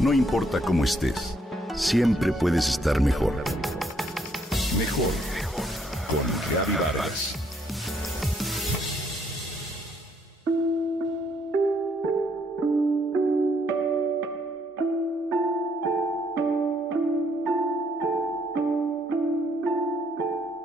No importa cómo estés, siempre puedes estar mejor. Mejor, mejor. Con Reavivadas.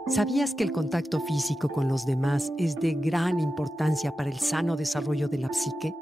¿Sabías que el contacto físico con los demás es de gran importancia para el sano desarrollo de la psique?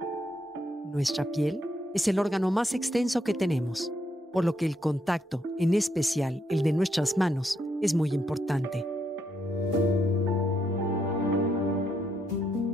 Nuestra piel es el órgano más extenso que tenemos, por lo que el contacto, en especial el de nuestras manos, es muy importante.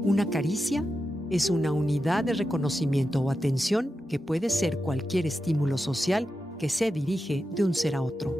Una caricia es una unidad de reconocimiento o atención que puede ser cualquier estímulo social que se dirige de un ser a otro.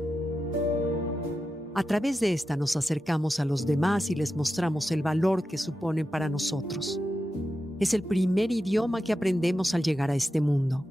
A través de esta nos acercamos a los demás y les mostramos el valor que suponen para nosotros. Es el primer idioma que aprendemos al llegar a este mundo.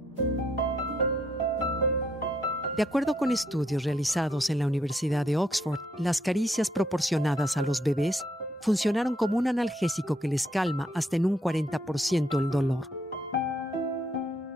De acuerdo con estudios realizados en la Universidad de Oxford, las caricias proporcionadas a los bebés funcionaron como un analgésico que les calma hasta en un 40% el dolor.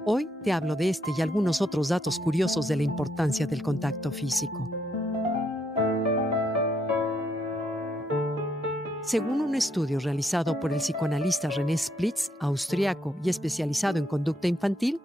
Hoy te hablo de este y algunos otros datos curiosos de la importancia del contacto físico. Según un estudio realizado por el psicoanalista René Splitz, austriaco y especializado en conducta infantil,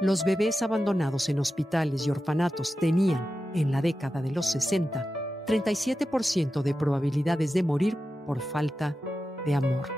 los bebés abandonados en hospitales y orfanatos tenían, en la década de los 60, 37% de probabilidades de morir por falta de amor.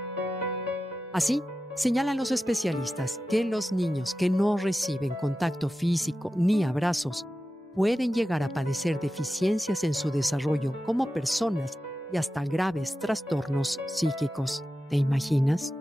Así, señalan los especialistas que los niños que no reciben contacto físico ni abrazos pueden llegar a padecer deficiencias en su desarrollo como personas y hasta graves trastornos psíquicos. ¿Te imaginas?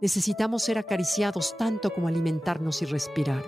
Necesitamos ser acariciados tanto como alimentarnos y respirar.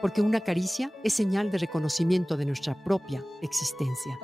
Porque una caricia es señal de reconocimiento de nuestra propia existencia.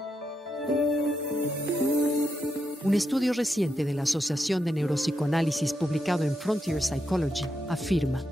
Un estudio reciente de la Asociación de Neuropsicoanálisis publicado en Frontier Psychology afirma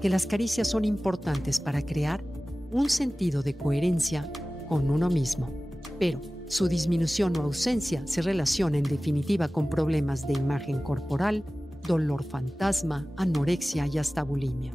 que las caricias son importantes para crear un sentido de coherencia con uno mismo. Pero su disminución o ausencia se relaciona en definitiva con problemas de imagen corporal, dolor fantasma, anorexia y hasta bulimia.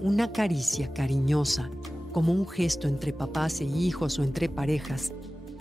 Una caricia cariñosa, como un gesto entre papás e hijos o entre parejas,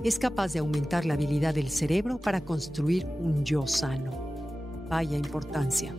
es capaz de aumentar la habilidad del cerebro para construir un yo sano. Vaya importancia.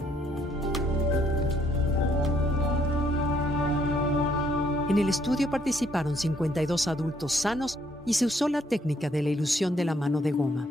En el estudio participaron 52 adultos sanos y se usó la técnica de la ilusión de la mano de goma.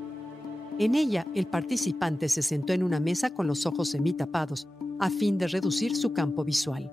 En ella, el participante se sentó en una mesa con los ojos semitapados, a fin de reducir su campo visual.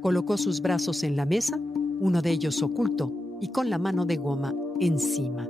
Colocó sus brazos en la mesa, uno de ellos oculto, y con la mano de goma encima.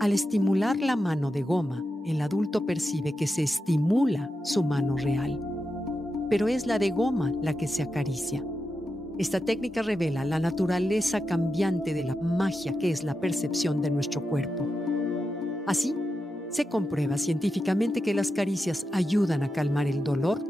Al estimular la mano de goma, el adulto percibe que se estimula su mano real, pero es la de goma la que se acaricia. Esta técnica revela la naturaleza cambiante de la magia que es la percepción de nuestro cuerpo. Así, se comprueba científicamente que las caricias ayudan a calmar el dolor,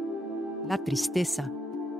la tristeza,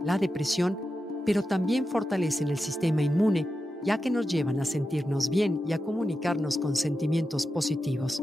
la depresión, pero también fortalecen el sistema inmune, ya que nos llevan a sentirnos bien y a comunicarnos con sentimientos positivos,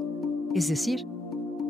es decir,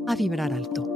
a vibrar alto.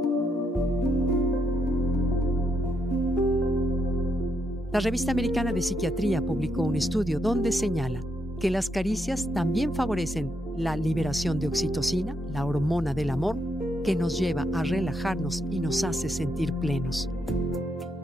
La revista americana de psiquiatría publicó un estudio donde señala que las caricias también favorecen la liberación de oxitocina, la hormona del amor, que nos lleva a relajarnos y nos hace sentir plenos.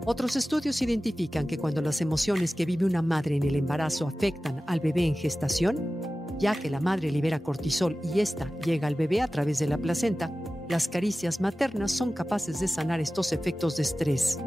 Otros estudios identifican que cuando las emociones que vive una madre en el embarazo afectan al bebé en gestación, ya que la madre libera cortisol y ésta llega al bebé a través de la placenta, las caricias maternas son capaces de sanar estos efectos de estrés.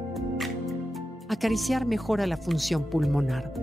Acariciar mejora la función pulmonar,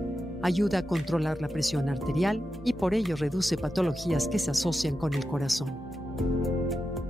ayuda a controlar la presión arterial y por ello reduce patologías que se asocian con el corazón.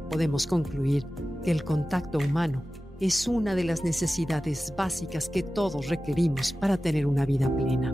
Podemos concluir que el contacto humano es una de las necesidades básicas que todos requerimos para tener una vida plena.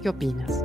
¿Qué opinas?